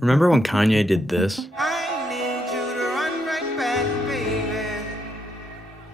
Remember when Kanye did this? Right back.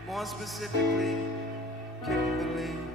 More specifically, Kimberly.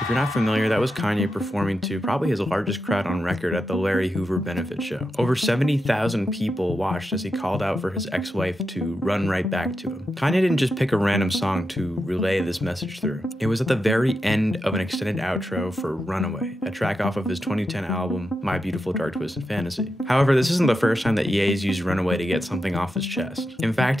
If you're not familiar, that was Kanye performing to probably his largest crowd on record at the Larry Hoover benefit show. Over 70,000 people watched as he called out for his ex-wife to run right back to him. Kanye didn't just pick a random song to relay this message through. It was at the very end of an extended outro for Runaway, a track off of his 2010 album My Beautiful Dark Twisted Fantasy. However, this isn't the first time that Ye's used Runaway to get something off his chest. In fact,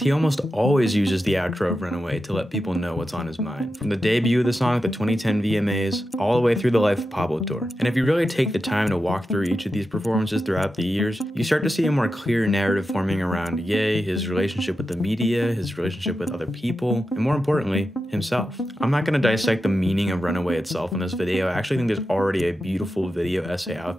he almost always uses the outro of Runaway to let people know what's on his mind. From the debut of the song at the 2010 VMAs, all the way through the Life of Pablo tour. And if you really take the time to walk through each of these performances throughout the years, you start to see a more clear narrative forming around Ye, his relationship with the media, his relationship with other people, and more importantly, himself. I'm not going to dissect the meaning of Runaway itself in this video. I actually think there's already a beautiful video essay out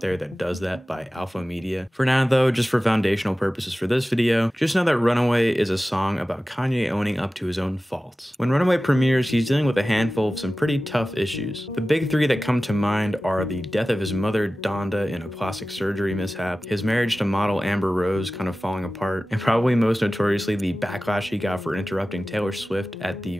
there that does that by Alpha Media. For now though, just for foundational purposes for this video, just know that Runaway is a song about Kanye owning up to his own faults. When Runaway premieres, he's dealing with a handful of some pretty tough issues. The big three that come to mind are the death of his mother, Donda, in a plastic surgery mishap, his marriage to model Amber Rose kind of falling apart, and probably most notoriously the backlash he got for interrupting Taylor Swift at the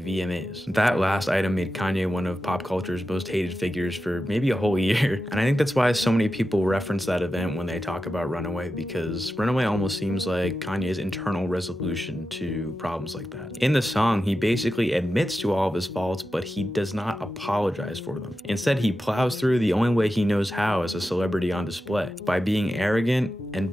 VMAs. That last item made Kanye one of pop culture's most hated figures for maybe a whole year, and I think that's why so many people reference that event when they talk about Runaway, because Runaway almost seems like Kanye's internal resolution to problems like that. In the song, he basically admits to all of his faults, but he does not apologize for them. Instead, he plows through the only way he knows how as a celebrity on display by being arrogant and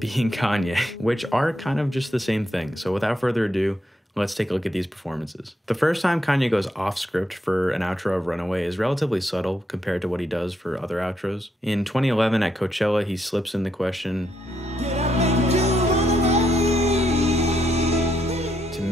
being Kanye, which are kind of just the same thing. So without further ado, Let's take a look at these performances. The first time Kanye goes off script for an outro of Runaway is relatively subtle compared to what he does for other outros. In 2011 at Coachella, he slips in the question,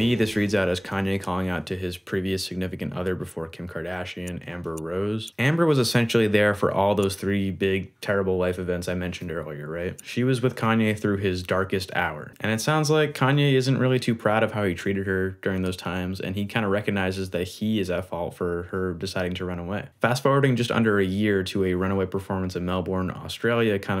me, this reads out as Kanye calling out to his previous significant other before Kim Kardashian, Amber Rose. Amber was essentially there for all those three big, terrible life events I mentioned earlier, right? She was with Kanye through his darkest hour. And it sounds like Kanye isn't really too proud of how he treated her during those times, and he kind of recognizes that he is at fault for her deciding to run away. Fast forwarding just under a year to a runaway performance in Melbourne, Australia kind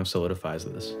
of solidifies this.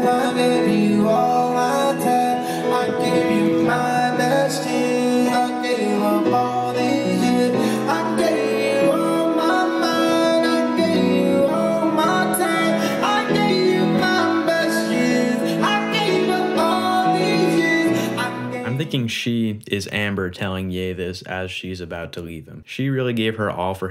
She I gave you all my life, I gave you all my time, I gave you my best years, I gave up all these years, I gave you all my mind, I gave you all my time, I gave you my best years, I gave up all these years, I gave I'm thinking she is Amber telling Ye this as she's about to leave him. She really gave her all for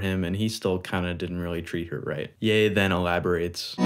him, and he still kind of didn't really treat her right. Ye then elaborates.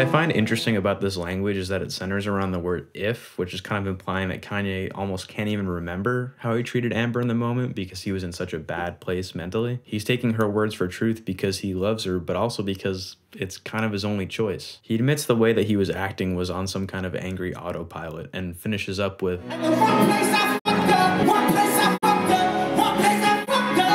I find interesting about this language is that it centers around the word if, which is kind of implying that Kanye almost can't even remember how he treated Amber in the moment because he was in such a bad place mentally. He's taking her words for truth because he loves her, but also because it's kind of his only choice. He admits the way that he was acting was on some kind of angry autopilot and finishes up with,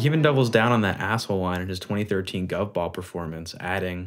he even doubles down on that asshole line in his 2013 Gov Ball performance, adding,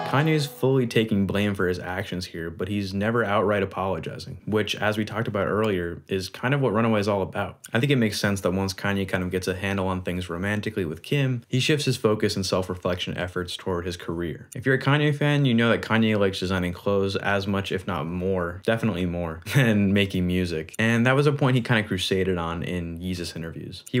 Kanye's fully taking blame for his actions here, but he's never outright apologizing, which, as we talked about earlier, is kind of what Runaway is all about. I think it makes sense that once Kanye kind of gets a handle on things romantically with Kim, he shifts his focus and self reflection efforts toward his career. If you're a Kanye fan, you know that Kanye likes designing clothes as much, if not more, definitely more, than making music. And that was a point he kind of crusaded on in Yeezus interviews. He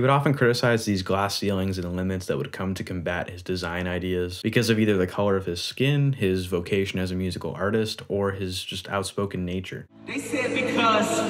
would often criticize these glass ceilings and limits that would come to combat his design ideas because of either the color of his skin, his vocation as a musical artist, or his just outspoken nature. They said because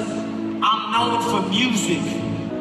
I'm known for music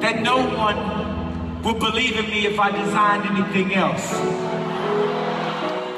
that no one would believe in me if I designed anything else.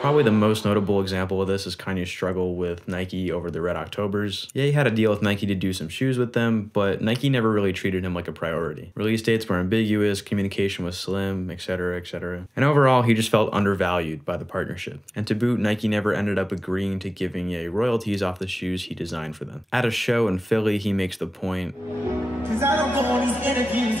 Probably the most notable example of this is Kanye's struggle with Nike over the Red Octobers. Yeah, he had a deal with Nike to do some shoes with them, but Nike never really treated him like a priority. Release dates were ambiguous, communication was slim, etc., etc. And overall, he just felt undervalued by the partnership. And to boot, Nike never ended up agreeing to giving Ye royalties off the shoes he designed for them. At a show in Philly, he makes the point Cause I don't go on these interviews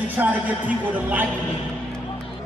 and try to get people to like me.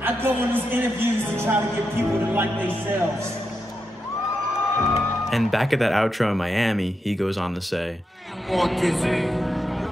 I go on these interviews to try to get people to like themselves. And back at that outro in Miami, he goes on to say, I am Walt Disney.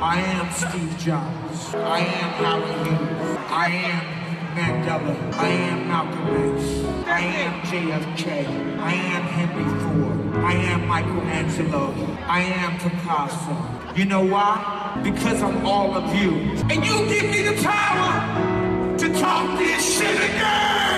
I am Steve Jobs. I am Howard Hughes. I am Mandela. I am Malcolm X. I am JFK. I am Henry Ford. I am Michelangelo. I am Picasso. You know why? Because I'm all of you. And you give me the power to talk this shit again!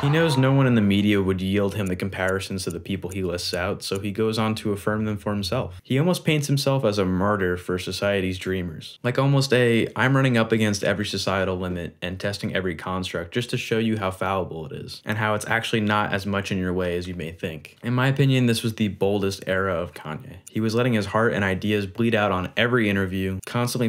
He knows no one in the media would yield him the comparisons to the people he lists out, so he goes on to affirm them for himself. He almost paints himself as a martyr for society's dreamers. Like almost a, I'm running up against every societal limit and testing every construct just to show you how fallible it is, and how it's actually not as much in your way as you may think. In my opinion, this was the boldest era of Kanye. He was letting his heart and ideas bleed out on every interview, constantly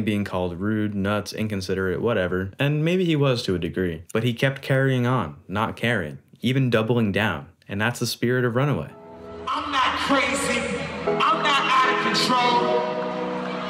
being called rude, nuts, inconsiderate, whatever, and maybe he was to a degree. But he kept carrying on, not caring even doubling down. And that's the spirit of Runaway. I'm not crazy. I'm not out of control.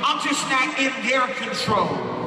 I'm just not in their control.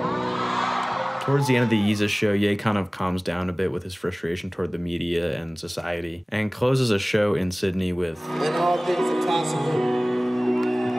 Towards the end of the Yeezus show, Ye kind of calms down a bit with his frustration toward the media and society, and closes a show in Sydney with And all things are possible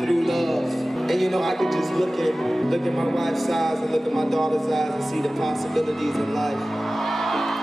through love. And you know, I could just look at look at my wife's eyes and look at my daughter's eyes and see the possibilities in life.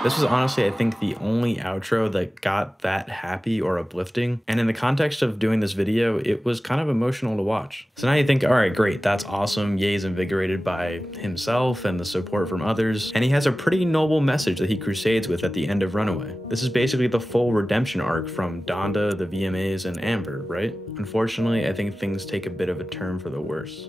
This was honestly, I think, the only outro that got that happy or uplifting. And in the context of doing this video, it was kind of emotional to watch. So now you think, all right, great, that's awesome. Ye's invigorated by himself and the support from others. And he has a pretty noble message that he crusades with at the end of Runaway. This is basically the full redemption arc from Donda, the VMAs, and Amber, right? Unfortunately, I think things take a bit of a turn for the worse.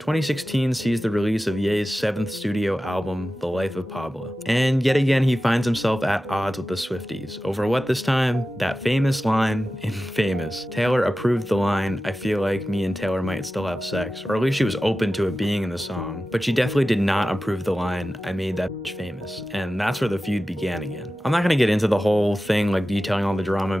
2016 sees the release of Ye's seventh studio album, The Life of Pablo. And yet again, he finds himself at odds with the Swifties. Over what this time? That famous line in Famous. Taylor approved the line, I feel like me and Taylor might still have sex, or at least she was open to it being in the song. But she definitely did not approve the line, I made that bitch famous. And that's where the feud began again. I'm not gonna get into the whole thing, like detailing all the drama,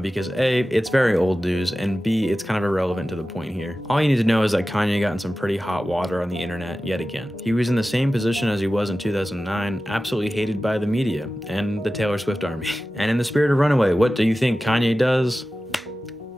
because A, it's very old news, and B, it's kind of irrelevant to the point here. All you need to know is that Kanye got in some pretty hot water on the internet yet again. He was in the same position as he was in 2009, absolutely hated by the media and the Taylor Swift army. And in the spirit of Runaway, what do you think Kanye does?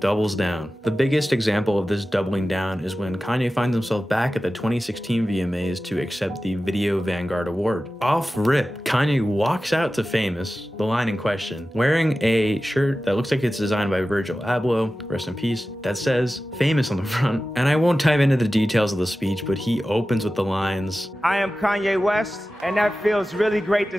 Doubles down. The biggest example of this doubling down is when Kanye finds himself back at the 2016 VMAs to accept the Video Vanguard Award. Off rip, Kanye walks out to Famous, the line in question, wearing a shirt that looks like it's designed by Virgil Abloh, rest in peace, that says Famous on the front. And I won't dive into the details of the speech, but he opens with the lines, I am Kanye West, and that feels really great to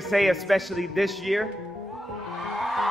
say, especially this year.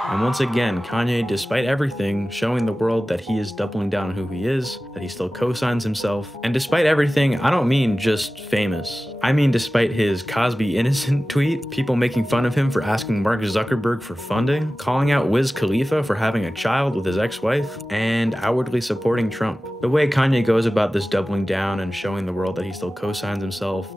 And once again, Kanye, despite everything, showing the world that he is doubling down on who he is, that he still co-signs himself. And despite everything, I don't mean just famous. I mean despite his Cosby innocent tweet, people making fun of him for asking Mark Zuckerberg for funding, calling out Wiz Khalifa for having a child with his ex-wife, and outwardly supporting Trump. The way Kanye goes about this doubling down and showing the world that he still co-signs himself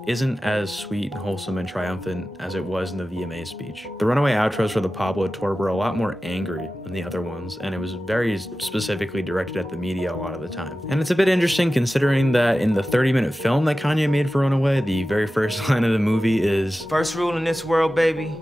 isn't as sweet and wholesome and triumphant as it was in the VMA speech. The runaway outros for the Pablo tour were a lot more angry than the other ones, and it was very specifically directed at the media a lot of the time. And it's a bit interesting considering that in the 30 minute film that Kanye made for Runaway, the very first line of the movie is First rule in this world, baby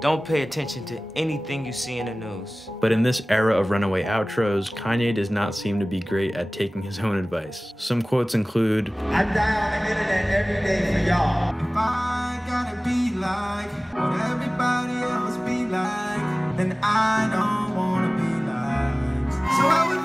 don't pay attention to anything you see in the news. But in this era of runaway outros, Kanye does not seem to be great at taking his own advice. Some quotes include I die on the internet every day for y'all. If I gotta be like what everybody else be like, then I don't wanna be like. So I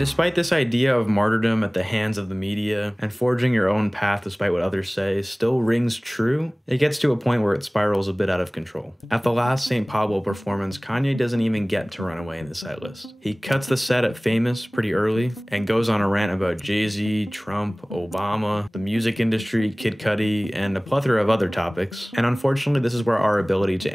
despite this idea of martyrdom at the hands of the media and forging your own path despite what others say still rings true, it gets to a point where it spirals a bit out of control. At the last St. Pablo performance, Kanye doesn't even get to Runaway in the set list. He cuts the set at Famous pretty early and goes on a rant about Jay Z, Trump, Obama, the music industry, Kid Cudi, and a plethora of other topics. And unfortunately, this is where our ability to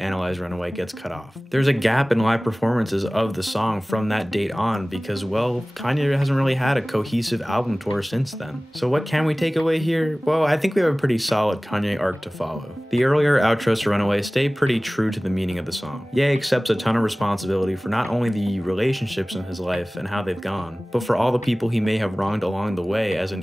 analyze Runaway gets cut off. There's a gap in live performances of the song from that date on because, well, Kanye hasn't really had a cohesive album tour since then. So, what can we take away here? Well, I think we have a pretty solid Kanye arc to follow. The earlier outros to Runaway stay pretty true to the meaning of the song. Ye accepts a ton of responsibility for not only the relationships in his life and how they've gone, but for all the people he may have wronged along the way as an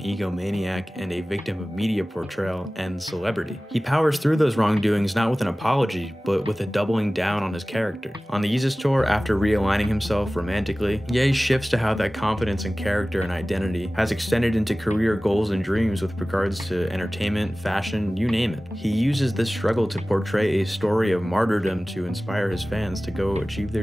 egomaniac and a victim of media portrayal and celebrity. He powers through those wrongdoings not with an apology, but with a doubling down on his character. On the Yeezus tour, after realigning himself romantically, Ye shifts to how that confidence and character and identity has extended into career goals and dreams with regards to entertainment, fashion, you name it. He uses this struggle to portray a story of martyrdom to inspire his fans to go achieve their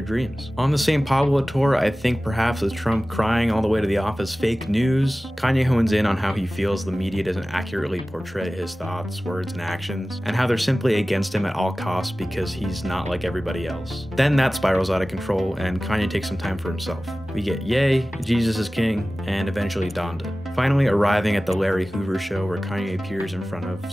dreams. On the St. Pablo tour, I think perhaps with Trump crying all the way to the office fake news, Kanye hones in on how he feels the media doesn't accurately portray his thoughts, words, and actions, and how they're simply against him at all costs because he's not like everybody else. Then that spirals out of control, and Kanye takes some time for himself. We get Ye, Jesus is King, and eventually Donda. Finally arriving at the Larry Hoover show where Kanye appears in front of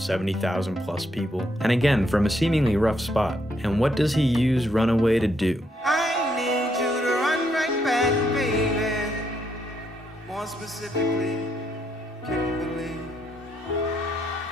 70,000 plus people, and again from a seemingly rough spot. And what does he use Runaway to do? I need you to run right back, baby. More specifically,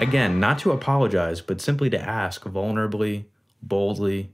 Again, not to apologize, but simply to ask vulnerably, boldly,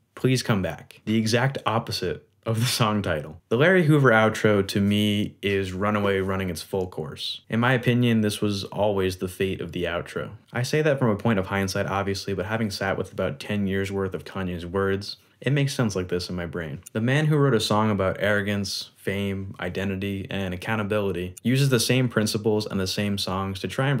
please come back. The exact opposite of the song title. The Larry Hoover outro to me is Runaway running its full course. In my opinion, this was always the fate of the outro. I say that from a point of hindsight, obviously, but having sat with about 10 years worth of Kanye's words, it makes sense like this in my brain. The man who wrote a song about arrogance, fame, identity, and accountability uses the same principles and the same songs to try and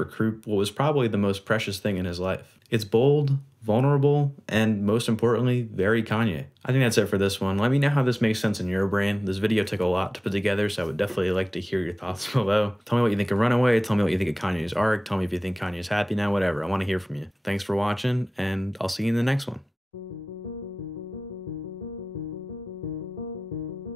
recruit what was probably the most precious thing in his life. It's bold, vulnerable, and most importantly, very Kanye. I think that's it for this one. Let me know how this makes sense in your brain. This video took a lot to put together, so I would definitely like to hear your thoughts below. Tell me what you think of Runaway, tell me what you think of Kanye's arc, tell me if you think Kanye's happy now, whatever. I want to hear from you. Thanks for watching, and I'll see you in the next one.